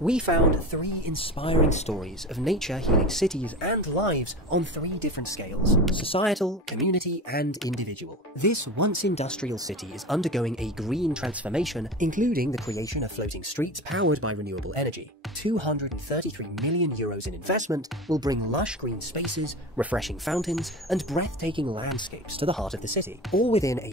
we found three inspiring stories of nature healing cities and lives on three different scales societal, community, and individual. This once industrial city is undergoing a green transformation, including the creation of floating streets powered by renewable energy. 233 million euros in investment will bring lush green spaces, refreshing fountains, and breathtaking landscapes to the heart of the city, all within a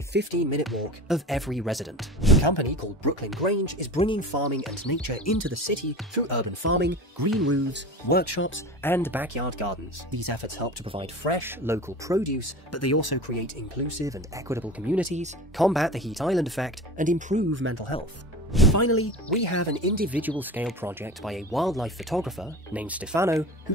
15 minute walk of every resident. A company called Brooklyn Grange is bringing farming and nature into the city through urban farming, green roofs, workshops, and backyard gardens. These efforts help to provide fresh, local produce, but they also create inclusive and equitable communities, combat the heat island effect, and improve mental health. Finally, we have an individual scale project by a wildlife photographer named Stefano who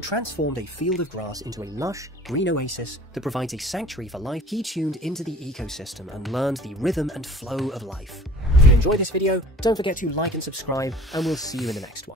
transformed a field of grass into a lush, green oasis that provides a sanctuary for life. He tuned into the ecosystem and learned the rhythm and flow of life. If you enjoyed this video, don't forget to like and subscribe, and we'll see you in the next one.